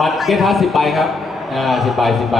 บัตรเกทพาสิบใบครับ อ่าสิบใบสิบใบ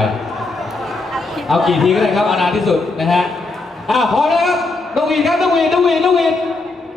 เอากี่ทีก็ได้ครับเอานานที่สุดนะฮะ อ่าพร้อมแล้วครับนกหวีดครับนกหวีดนกหวีดนกหวีด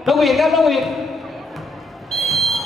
นกหวีดครับนกหวีด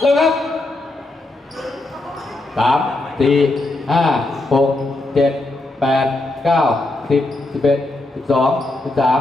เร็วครับสามสี่ห้าหกเจ็ดแปดเก้าสิบสิบเอ็ดสิบสองสิบสาม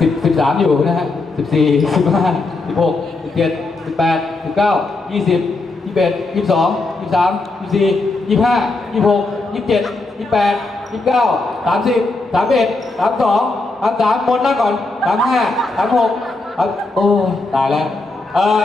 สิบสิบสามอยู่นะฮะสิบสี่สิบห้าสิบหกสิบเจ็ดสิบแปดสิบเก้ายี่สิบ ยี่สิบเอ็ดยี่สิบสองยี่สิบสามยี่สิบสี่ยี่สิบห้ายี่สิบหกยี่สิบเจ็ดยี่สิบแปดยี่สิบเก้าสามสิบสามเอ็ดสามสองสามสามหมดแล้วก่อนสามห้าสามหกสามโอ้ตายแล้วเออ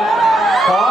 ขอ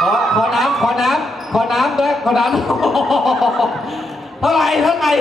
ขอขอน้ำขอน้ำขอน้ำด้วยขอน้ำเท่าไหร่เท่าไหร่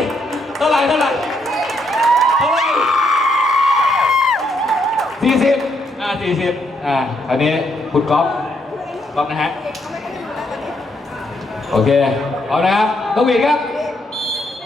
เท่าไหร่เท่าไหร่เท่าไหร่สี่สิบอ่าสี่สิบอ่าอันนี้คุณก๊อฟก๊อฟนะฮะ โอเค เอานะครับต้องวีดครับ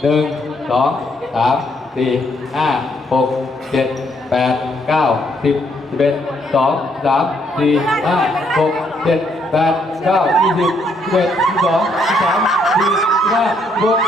หนึ่งสองสามสี่ห้าหกเจ็ดแปดเก้าสิบสิบเอ็ดสองสามสี่ห้าหกเจ็ดแปดเก้ายี่สิบสิบเอ็ดสิบสองสิบสามสี่ห้าหก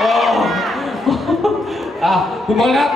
โอ้อะคุณมนต์ครับ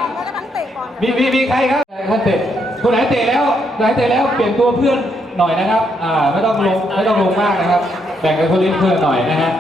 มีมีมีใครครับท่านเตะ คนไหนเตะแล้วไหนเตะแล้วเปลี่ยนตัวเพื่อนหน่อยนะครับอ่าไม่ต้องลงไม่ต้องลงมากนะครับแบ่งกันคนลิ้นเพื่อนหน่อยนะฮะ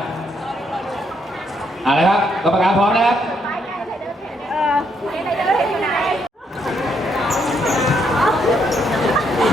อ่านะครับกรรมการพร้อมนะครับ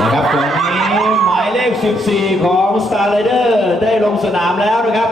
นะครับตอนนี้หมายเลข 14 ของ Star Rider ได้ลงสนามแล้วนะครับ